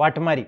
वाटमारी.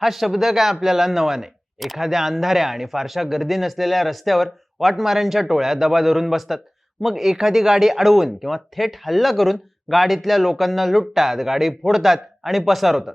हा शब्द काय आपल्याला नवा नाही. एखाद्या अंधाऱ्या आणि फारशा गर्दी नसलेल्या रस्त्यावर वाटमाऱ्यांच्या टोळ्या दबा धरून बसतात. मग एखादी गाडी अडवून किंवा थेट हल्ला करून गाडीतल्या लोकांना लुटतात गाडी फोडतात आणि पसार होतात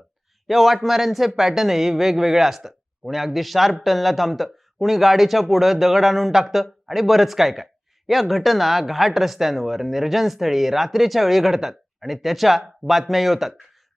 या वाटमाऱ्यांचे पॅटर्नही वेगवेगळे असतात. कुणी अगदी शार्प टर्नला थांबतं कुणी गाडीच्या पुढं दगड आणून टाकतं आणि बरंच काय काय. या घटना घाट रस्त्यांवर निर्जन स्थळी रात्रीच्या वेळी घडतात आणि त्याच्या बातम्याही होतात.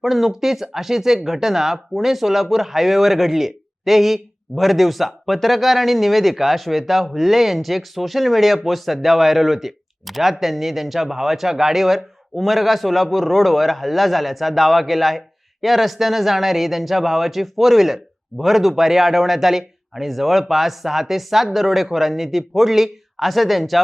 पण नुकतीच अशीच एक घटना पुणे सोलापूर हायवेवर घडलीय. तेही भर दिवसा. पत्रकार आणि निवेदिका श्वेता हुल्ले यांची एक सोशल मीडिया पोस्ट सध्या व्हायरल होती ज्यात त्यांनी त्यांच्या भावाच्या गाडीवर उमरगा सोलापूर रोडवर हल्ला झाल्याचा दावा केला आहे. या रस्त्यानं जाणारी त्यांच्या भावाची फोर व्हीलर भर दुपारी अडवण्यात आली आणि जवळपास सहा ते सात दरोडेखोरांनी ती फोडली असं त्यांच्या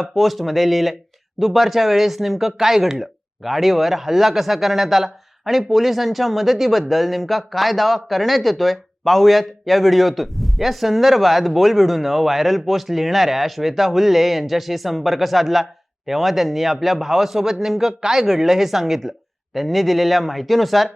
पोस्टमध्ये लिहिलंय. दुपारच्या वेळेस नेमकं काय घडलं? गाडीवर हल्ला कसा करण्यात आला? आणि पोलिसांच्या मदतीबद्दल नेमका काय दावा करण्यात येतोय पाहूयात या व्हिडिओतून. या संदर्भात बोलबिडून व्हायरल पोस्ट लिहिणाऱ्या श्वेता हुल्ले यांच्याशी संपर्क साधला. तेव्हा त्यांनी आपल्या भावासोबत नेमकं काय घडलं हे सांगितलं. त्यांनी दिलेल्या माहितीनुसार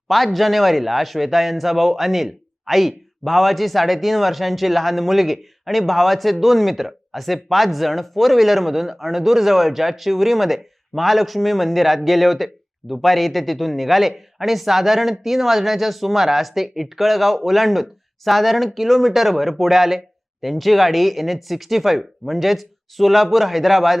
पाच जानेवारीला श्वेता यांचा भाऊ अनिल आई भावाची साडेतीन वर्षांची लहान मुलगी आणि भावाचे दोन मित्र असे पाच जण फोर व्हीलरमधून अणदूर जवळच्या चिवरीमध्ये महालक्ष्मी मंदिरात गेले होते. दुपारी ते तिथून निघाले आणि साधारण तीन वाजण्याच्या सुमारास ते इटकळगाव ओलांडून साधारण किलोमीटरभर पुढे आले. त्यांची गाडी एन एच सिक्स्टी फाईव्ह म्हणजेच सोलापूर हैदराबाद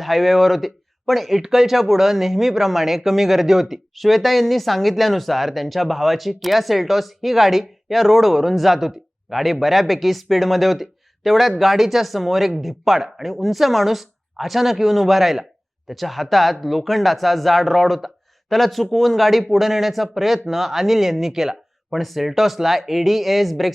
हायवेवर होती. पण इटकलच्या पुढं नेहमीप्रमाणे कमी गर्दी होती. श्वेता यांनी सांगितल्यानुसार त्यांच्या भावाची किया सेल्टॉस ही गाडी या रोडवरून जात होती. गाडी बऱ्यापैकी स्पीडमध्ये होती. तेवढ्यात गाडीच्या समोर एक धिप्पाड आणि उंच माणूस अचानक येऊन उभा राहिला. त्याच्या हातात लोखंडाचा जाड रॉड होता. त्याला चुकवून गाडी पुढे नेण्याचा प्रयत्न अनिल यांनी केला. पण सेल्टॉसला एडीएस ब्रेक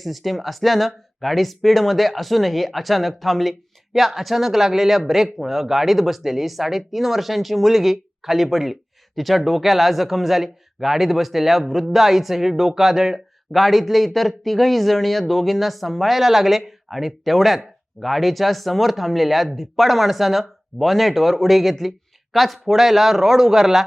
सिस्टीम असल्यानं गाडी स्पीडमध्ये असूनही अचानक थांबली. या अचानक लागलेल्या ब्रेकमुळं गाडीत बसलेली साडेतीन वर्षांची मुलगी खाली पडली. तिच्या डोक्याला जखम झाली. गाडीत बसलेल्या वृद्ध आईचंही डोकं आदळलं. गाडीतले इतर तिघही जण या दोघींना सांभाळायला लागले आणि तेवढ्यात गाडीच्या समोर थांबलेल्या धिप्पाड माणसानं बॉनेटवर उडी घेतली. काच फोडायला रॉड उगारला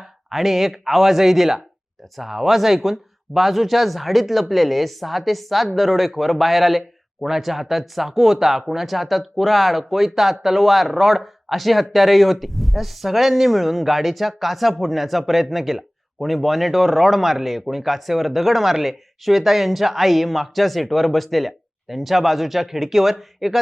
आणि एक आवाजही दिला. त्याचा आवाज ऐकून बाजूच्या झाडीत लपलेले सहा ते सात दरोडेखोर बाहेर आले. कुणाच्या हातात चाकू होता कुणाच्या हातात कुऱ्हाड कोयता तलवार रॉड अशी हत्यारही होती. या सगळ्यांनी मिळून गाडीच्या काचा फोडण्याचा प्रयत्न केला. कोणी बॉनेटवर रॉड मारले कोणी काचेवर दगड मारले श्वेता यांच्या आई मागच्या सीटवर बसलेल्या. त्यांच्या बाजूच्या खिडकीवर एका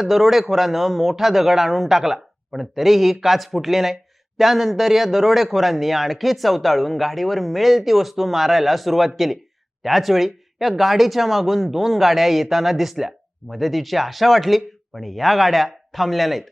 दरोडेखोरानं मोठा दगड आणून टाकला पण तरीही काच फुटली नाही. त्यानंतर या दरोडेखोरांनी आणखी चवताळून गाडीवर मिळेल ती वस्तू मारायला सुरुवात केली. त्याच वेळी या गाडीच्या मागून दोन गाड्या येताना दिसल्या. मदतीची आशा वाटली पण या गाड्या थांबल्या नाहीत.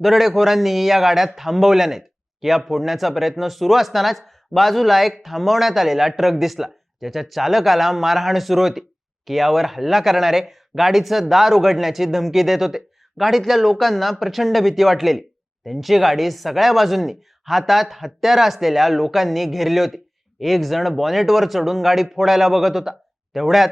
दरोडेखोरांनी या गाड्या थांबवल्या नाहीत. किया फोडण्याचा प्रयत्न सुरू असतानाच बाजूला एक थांबवण्यात आलेला ट्रक दिसला ज्याच्या चालकाला मारहाण सुरू होती. कियावर हल्ला करणारे गाडीचं दार उघडण्याची धमकी देत होते. गाडीतल्या लोकांना प्रचंड भीती वाटलेली. त्यांची गाडी सगळ्या बाजूंनी हातात हत्यार असलेल्या लोकांनी घेरली होती. एक जण बॉनेटवर चढून गाडी फोडायला बघत होता. तेवढ्यात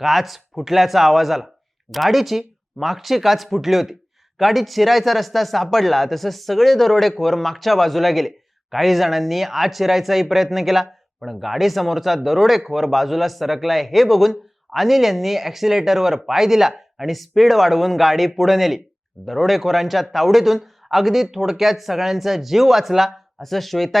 काच फुटल्याचा आवाज आला. गाडीची मागची काच फुटली होती. गाडीत शिरायचा रस्ता सापडला तसं सगळे दरोडेखोर मागच्या बाजूला गेले. काही जणांनी आत शिरायचाही प्रयत्न केला पण गाडीसमोरचा दरोडेखोर बाजूला सरकलाय हे बघून अनिल यांनी ऍक्सिलेटरवर पाय दिला आणि स्पीड वाढवून गाडी पुढे नेली. दरोडेखोरांच्या तावडीतून अगदी थोडक्यात सगळ्यांचा जीव वाचला असं श्वेता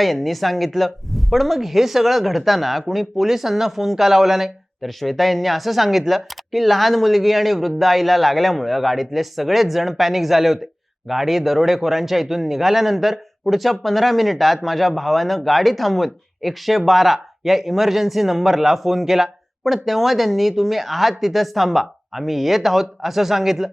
यांनी सांगितलं. पण मग हे सगळं घडताना कुणी पोलिसांना फोन का लावला नाही? तर श्वेता यांनी असं सांगितलं की लहान मुलगी आणि वृद्ध आईला लागल्यामुळे गाडीतले सगळेच जण पॅनिक झाले होते. गाडी दरोडेखोरांच्या इथून निघाल्यानंतर पुढच्या पंधरा मिनिटात माझ्या भावानं गाडी थांबवून एकशे बारा या इमर्जन्सी नंबरला फोन केला. पण तेव्हा त्यांनी तुम्ही आहात तिथंच थांबा आम्ही येत आहोत असं सांगितलं.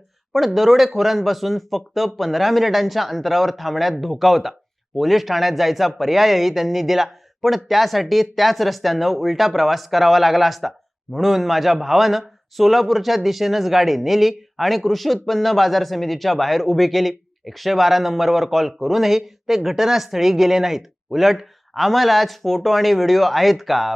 पण दरोडेखोरांपासून फक्त पंधरा मिनिटांच्या अंतरावर थांबण्यात धोका होता. पोलीस ठाण्यात जायचा पर्यायही त्यांनी दिला पण त्यासाठी त्याच रस्त्यानं उलटा प्रवास करावा लागला असता. म्हणून माझ्या भावानं सोलापूरच्या दिशेनंच गाडी नेली आणि कृषी उत्पन्न बाजार समितीच्या बाहेर उभी केली. एकशे बारा नंबरवर कॉल करूनही ते घटनास्थळी गेले नाहीत. उलट आम्हाला आज फोटो आणि व्हिडिओ आहेत का?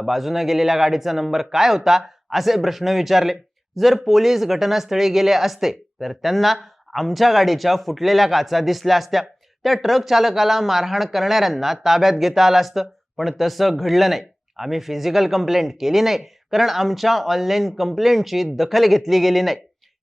बाजूनं गेलेल्या गाडीचा नंबर काय होता? असे प्रश्न विचारले. जर पोलीस घटनास्थळी गेले असते तर त्यांना आमच्या गाडीच्या फुटलेल्या काचा दिसल्या असत्या. त्या ट्रक चालकाला मारहाण करणाऱ्यांना ताब्यात घेता आलं असतं पण तसं घडलं नाही. आम्ही फिजिकल कंप्लेंट केली नाही कारण आमच्या ऑनलाईन कंप्लेंटची दखल घेतली गेली नाही.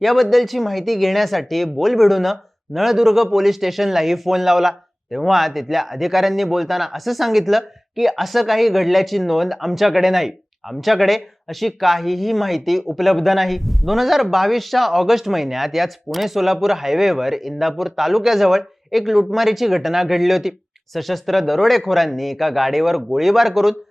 याबद्दलची माहिती घेण्यासाठी बोलबिडूनं नळदुर्ग पोलीस स्टेशनलाही फोन लावला. तेव्हा तिथल्या अधिकाऱ्यांनी बोलताना असं सांगितलं की असं काही घडल्याची नोंद आमच्याकडे नाही. आमच्याकडे अशी काहीही माहिती उपलब्ध नाही. दोन हजार बावीसच्या ऑगस्ट महिन्यात याच पुणे सोलापूर हायवेवर इंदापूर तालुक्याजवळ एक लुटमारीची घटना घडली होती. सशस्त्र दरोडेखोरांनी एका गाडीवर गोळीबार करून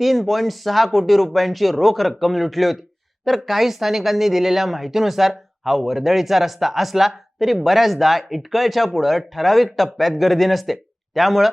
तीन पॉईंट सहा कोटी रुपयांची रोख रक्कम लुटली होती. तर काही स्थानिकांनी दिलेल्या माहितीनुसार हा वर्दळीचा रस्ता असला तरी बऱ्याचदा इटकळच्या पुढं ठराविक टप्प्यात गर्दी नसते. त्यामुळं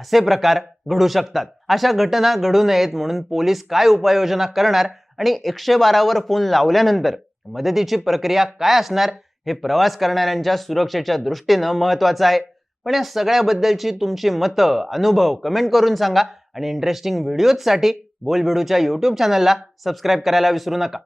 असे प्रकार घडू शकतात. अशा घटना घडू नयेत म्हणून पोलीस काय उपाययोजना करणार आणि एकशे बारावर फोन लावल्यानंतर मदतीची प्रक्रिया काय असणार हे प्रवास करणाऱ्यांच्या सुरक्षेच्या दृष्टीनं महत्वाचं आहे. पण या सगळ्याबद्दलची तुमची मतं अनुभव कमेंट करून सांगा आणि इंटरेस्टिंग व्हिडिओजसाठी बोलबिडूच्या युट्यूब चॅनलला सबस्क्राईब करायला विसरू नका.